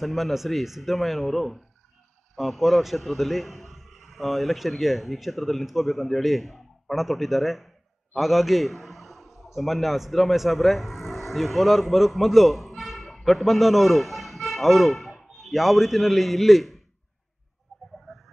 ಸನ್ಮಾನ್ಯ ಶ್ರೀ ಸಿದ್ದರಾಮಯ್ಯನವರು ಕೋಲಾರ ಕ್ಷೇತ್ರದಲ್ಲಿ ಎಲೆಕ್ಷನ್ಗೆ ಈ ಕ್ಷೇತ್ರದಲ್ಲಿ ನಿಂತ್ಕೋಬೇಕಂತ ಹೇಳಿ ಪಣ ತೊಟ್ಟಿದ್ದಾರೆ. ಹಾಗಾಗಿ ಸನ್ಮಾನ್ಯ ಸಿದ್ದರಾಮಯ್ಯ ಸಾಹೇಬ್ರೆ, ನೀವು ಕೋಲಾರಕ್ಕೆ ಬರೋಕ್ಕೆ ಮೊದಲು ಗಠಬಂಧನವರು, ಅವರು ಯಾವ ರೀತಿಯಲ್ಲಿ ಇಲ್ಲಿ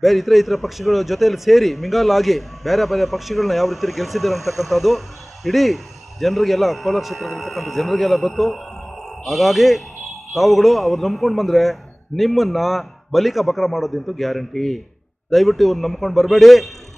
ಬೇರೆ ಇತರ ಇತರ ಪಕ್ಷಗಳ ಜೊತೆಯಲ್ಲಿ ಸೇರಿ ಮಿಂಗಾಲಾಗಿ ಬೇರೆ ಬೇರೆ ಪಕ್ಷಗಳನ್ನ ಯಾವ ರೀತಿ ಗೆಲ್ಲಿಸಿದ್ದಾರೆ ಅಂತಕ್ಕಂಥದ್ದು ಇಡೀ ಜನರಿಗೆಲ್ಲ ಕೋಲಾರ ಕ್ಷೇತ್ರದಲ್ಲಿರ್ತಕ್ಕಂಥ ಜನರಿಗೆಲ್ಲ ಗೊತ್ತು. ಹಾಗಾಗಿ ತಾವುಗಳು ಅವ್ರು ನಂಬ್ಕೊಂಡು ಬಂದರೆ ನಿಮ್ಮನ್ನು ಬಲಿಕ ಬಕರ ಮಾಡೋದಂತೂ ಗ್ಯಾರಂಟಿ. ದಯವಿಟ್ಟು ಇವ್ರು ನಂಬ್ಕೊಂಡು ಬರಬೇಡಿ.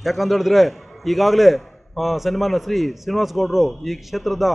ಯಾಕಂತ ಹೇಳಿದ್ರೆ ಈಗಾಗಲೇ ಸನ್ಮಾನ ಶ್ರೀ ಶ್ರೀನಿವಾಸ್ ಗೌಡರು ಈ ಕ್ಷೇತ್ರದ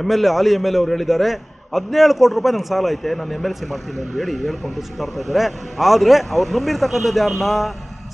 ಎಂ ಎಲ್ ಎ, ಹಾಲಿ ಎಂ ಎಲ್ ಎ ಅವರು ಹೇಳಿದ್ದಾರೆ. ಹದಿನೇಳು ಕೋಟಿ ರೂಪಾಯಿ ನಂಗೆ ಸಾಲ ಐತೆ, ನಾನು ಎಂ ಎಲ್ ಸಿ ಮಾಡ್ತೀನಿ ಅಂತ ಹೇಳಿ ಹೇಳ್ಕೊಂಡು ಸುತ್ತಾಡ್ತಾ ಇದ್ದಾರೆ. ಆದರೆ ಅವ್ರು ನಂಬಿರ್ತಕ್ಕಂಥದ್ದು ಯಾರನ್ನ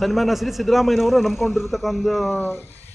ಸನ್ಮಾನ ಶ್ರೀ ಸಿದ್ದರಾಮಯ್ಯನವರು ನಂಬ್ಕೊಂಡಿರ್ತಕ್ಕಂಥ,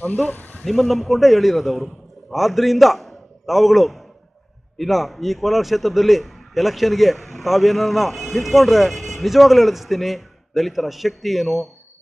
ಅಂದು ನಿಮ್ಮನ್ನು ನಂಬ್ಕೊಂಡೇ ಹೇಳಿರೋದು ಅವರು. ಆದ್ದರಿಂದ ತಾವುಗಳು, ಇನ್ನು ಈ ಕೋಲಾರ ಕ್ಷೇತ್ರದಲ್ಲಿ ಎಲೆಕ್ಷನ್ಗೆ ತಾವೇನನ್ನ ನಿಂತ್ಕೊಂಡ್ರೆ ನಿಜವಾಗ್ಲೂ ಹೇಳಿಸ್ತೀನಿ, ದಲಿತರ ಶಕ್ತಿ ಏನು?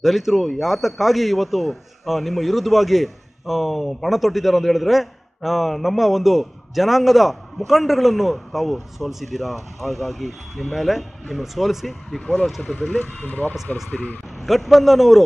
ದಲಿತರು ಯಾತಕ್ಕಾಗಿ ಇವತ್ತು ನಿಮ್ಮ ವಿರುದ್ಧವಾಗಿ ಪಣ ತೊಟ್ಟಿದ್ದಾರೆ ಅಂತ ಹೇಳಿದ್ರೆ ನಮ್ಮ ಒಂದು ಜನಾಂಗದ ಮುಖಂಡರುಗಳನ್ನು ತಾವು ಸೋಲಿಸಿದ್ದೀರಾ? ಹಾಗಾಗಿ ನಿಮ್ಮ ಮೇಲೆ ನಿಮ್ಮನ್ನು ಸೋಲಿಸಿ ಈ ಕೋಲಾರ ಕ್ಷೇತ್ರದಲ್ಲಿ ನಿಮ್ಮನ್ನು ವಾಪಸ್ ಕಳಿಸ್ತೀರಿ. ಗಠಬಂಧನವರು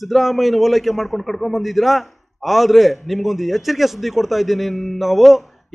ಸಿದ್ದರಾಮಯ್ಯನ ಓಲೈಕೆ ಮಾಡ್ಕೊಂಡು ಕರ್ಕೊಂಡು ಬಂದಿದ್ದೀರಾ ಆದರೆ ನಿಮಗೊಂದು ಎಚ್ಚರಿಕೆ ಸುದ್ದಿ ಕೊಡ್ತಾ ಇದ್ದೀನಿ ನಾವು.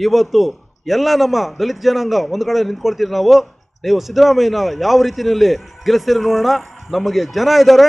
ಇವತ್ತು ಎಲ್ಲ ನಮ್ಮ ದಲಿತ ಜನಾಂಗ ಒಂದು ಕಡೆ ನಿಂತ್ಕೊಳ್ತೀರಿ ನಾವು, ನೀವು ಸಿದ್ದರಾಮಯ್ಯನ ಯಾವ ರೀತಿಯಲ್ಲಿ ಗೆಲ್ಲಿಸ್ತೀರಿ ನೋಡೋಣ. ನಮಗೆ ಜನ ಇದ್ದಾರೆ,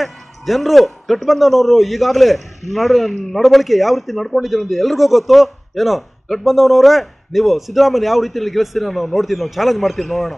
ಜನರು ಗಠಬಂಧನವರು ಈಗಾಗಲೇ ನಡ, ನಡವಳಿಕೆ ಯಾವ ರೀತಿ ನಡ್ಕೊಂಡಿದ್ದೀರಿ ಅಂತ ಎಲ್ರಿಗೂ ಗೊತ್ತು. ಏನೋ ಗಠಬಂಧನವರೇ, ನೀವು ಸಿದ್ದರಾಮಯ್ಯ ಯಾವ ರೀತಿಯಲ್ಲಿ ಗೆಲ್ಲಿಸ್ತೀರಿ ನಾವು ನೋಡ್ತೀವಿ ನಾವು ಚಾಲೆಂಜ್ ಮಾಡ್ತೀವಿ ನೋಡೋಣ.